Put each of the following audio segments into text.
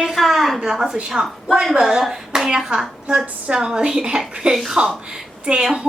ดีค่ะยินดีต้อนรับเข้าสู่ช่องวันเบอร์วันนี้นะคะ เราจะมารีแอคเพลงของเจโฮ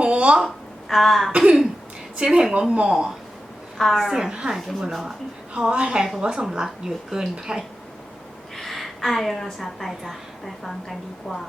อ่าชื่อเพลงว่าหมออ่าเสียงหายไปหมดแล้วอะเพราะว่าอะไรเพราะว่าสมรักเยอะเกินไปอ่าเดี๋ยวเราช้าไปจ้ะ ไปฟังกันดีกว่า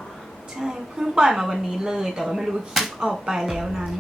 ใช่ เพิ่งปล่อยมาวันนี้เลย แต่ว่าไม่รู้คลิปออกไปแล้วนั้น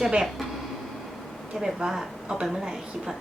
จะแบบ จะแบบว่าออกไปเมื่อไหร่อะคลิปอะ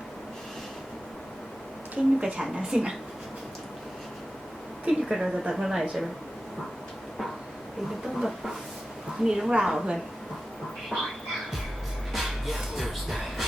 ขึ้นอยู่กับฉันนะสินะ ขึ้นอยู่กับเราจะตัดเมื่อไหร่ใช่ไหมหรือมันต้องแบบมีเรื่องราวอะเพื่อน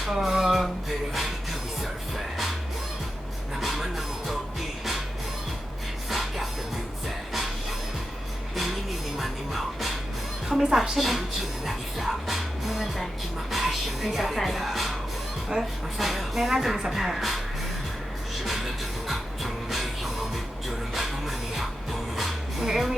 เออเขาไม่สับใช่ไหมไม่มั่นใจมีสักใครแล้วเอ้ยไม่น่าจะมีสับไท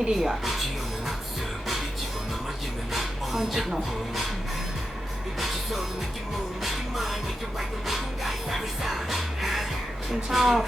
ไม่ดีอะคอนจิตหนาะฉันชอบ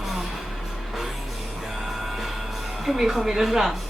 อ๋อที่มีเมนต์เรื่องราว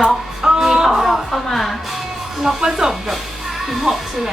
ร็อกเออมีความร็อกเข้ามา ล็อกผสมกับฮิปฮอปใช่ไหม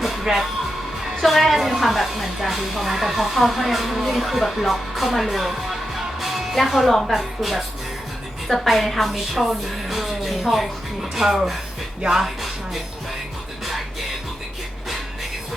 แบบแรปช่วงแรกจะมีความแบบเหมือนจะฮิปฮอปนะแต่พอเข้าเข้าเนี่ยนี่คือแบบล็อกเข้ามาเลย แล้วเขาร้องแบบคือแบบ จะไปในทางเมทัลนี้เมทัลมีเทอร์ยาใช่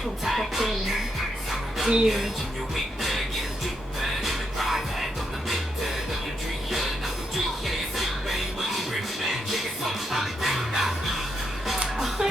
ถูกชัดเจนจีน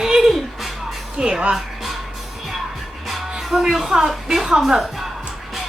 เฮ้ยเก๋ว่ะมันมีความมีความแบบ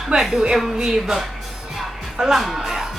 เหมือนดู MV แบบฝรั่งหน่อยอะ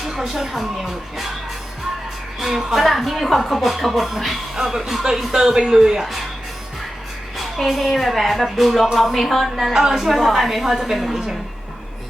ที่เขาชอบทำแนวแบบเนี้ยมันมีควาฝมรั่งที่มีความขบถขบถหน่อยเออแบบอินเตอร์อินเตอร์ไปเลยอะเท่ๆแบบแบบแบบดูล็อกล็อกเมทัลนั่นแหละเออใช่ไหมสไตล์เมทัลจะเป็นแบบนี้ใช่ไหม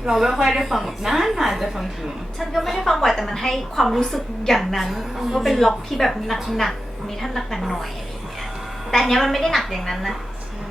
เราไม่ค่อยได้ฟังแบบนานๆจะฟังทีนึงฉันก็ไม่ได้ฟังบ่อยแต่มันให้ความรู้สึกอย่างนั้นมันก็เป็นล็อกที่แบบหนักๆเมทัลหนักๆหน่อยอะไรอย่างเงี้ย แต่อันเนี้ยมันไม่ได้หนักอย่างนั้นนะ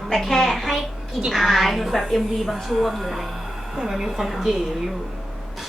แต่แค่ให้กลิ่นอายเหมือนแบบ MV บางช่วงหรืออะไรอย่างเงี้ยแต่มันมีความเก๋อยู่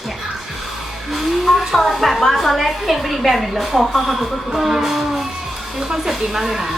เนี่ยตอนแบบว่าตอนแรกเพลงเป็นอีกแบบหนึ่งแล้วพอเข้าคอนทุกก็คือแบบมีคอนเซ็ปต์ดีมากเลยนะ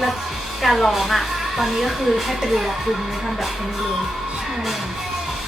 แล้วการร้องอะ ตอนนี้ก็คือให้ไปดูล็อกดูเมทัลแบบนี้เลยใช่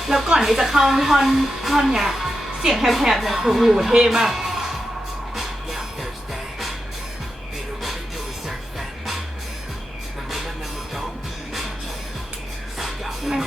แล้วก่อนที่จะเข้าท่อนท่อนเนี้ยเสียงแหบๆเนี่ยคือโอ้โหเท่มาก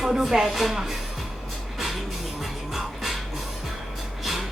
เขาดูแบดจังอะ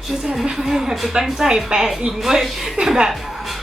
คือฉันไม่อยากจะตั้งใจแปลอิงเว้ยแต่แบบ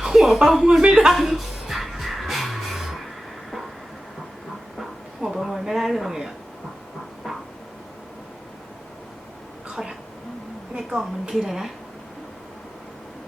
หัวประมวลไม่ทัน หัวประมวลไม่ได้เลยอะขอถามในกล่องมันคืออะไรนะ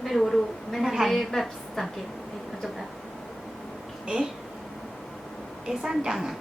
ไม่รู้ดูไม่ทันไม่ทันได้แบบสังเกตมันจบแล้ว เอ๊ะ เอ๊ะสั้นจังอะ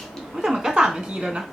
ไม่ แต่มันก็สามนาทีแล้วนะ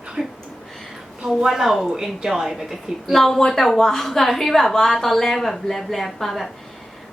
เพราะว่าเราเอนจอยไปกับคลิปเรามัวแต่ว้าวกันที่แบบว่าตอนแรกแบบแรปแรปมาแบบ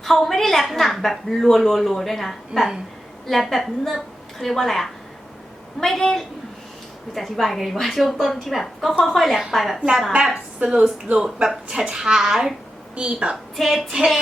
เขาไม่ได้แรปหนักแบบรัวรัวรัวด้วยนะแบบแรปแบบเนิบเขาเรียกว่าอะไรอะไม่ได้จะอธิบายไงดีว่าช่วงต้นที่แบบ ก็ค่อยๆแรปไปแบบแรปแบบสโลว์สโลว์แบบช้าๆอีแบบเท่เท่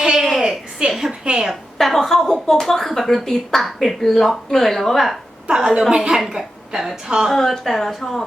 เสียงแหบแต่พอเข้าฮุกปุ๊บก็คือแบบดนตรีตัดเปลี่ยนเป็นล็อกเลยแล้วก็แบบๆแต่อารมณ์ไม่ทันกับ แต่ว่าชอบเออ แต่เราชอบ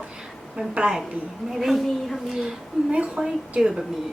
มันแปลกดี ไม่ได้ทำดีทำดี ไม่ค่อยเจอแบบนี้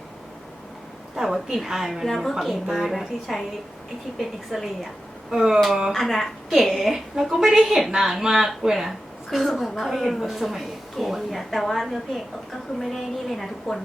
แต่ว่ากลิ่นอายมันแล้วก็มีความเก๋อินเตอมากร์ด้วนะยที่ใช้ไอ้ที่เป็นเอ็กซเรย์อะเอออันน่ะเก๋แล้วก็ไม่ได้เห็นนานมากเลยนะคือรู้สึกแบบว่าเคยเห็นแบบสมัยเก๋ดีอะแต่ว่าเนื้อเพลงก็คือไม่ได้นี่เลยนะทุกคน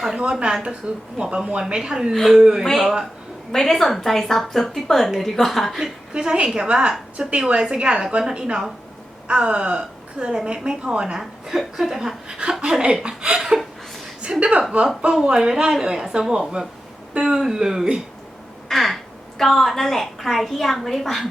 ขอโทษนะแต่คือหัวประมวลไม่ทันเลยไม่เพราะว่าไม่ได้สนใจซับซับที่เปิดเลยดีกว่า คือฉันเห็นแค่ว่าสติลอะไรสักอย่างแล้วก็นั่นอีเนาะ เออคืออะไรไม่ไม่พอนะคือคือจะอะไรอะฉันได้แบบว่าประมวลไม่ได้เลยอะสมองแบบตื้นเลย อะ ก็นั่นแหละใครที่ยังไม่ได้ฟัง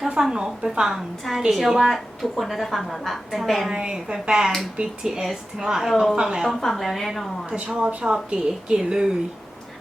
ถ้าฟังเนาะไปฟังใช่ก๋เชื่อว่าทุกคนน่าจะฟังแล้วล่ะเป็นแฟนใช่แฟนๆ BTS ทั้งหลายเอต้องอฟังแล้วต้องฟังแล้วแน่นอนแต่ชอบชอบเก๋เก๋เลย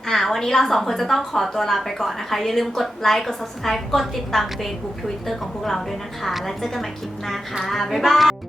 อ่าวันนี้เราสองคนจะต้องขอตัวลาไปก่อนนะคะ อย่าลืมกดไลค์กด subscribe กดติดตาม Facebook Twitter ของพวกเราด้วยนะคะ แล้วเจอกันใหม่คลิปหน้าค่ะ บ๊ายบาย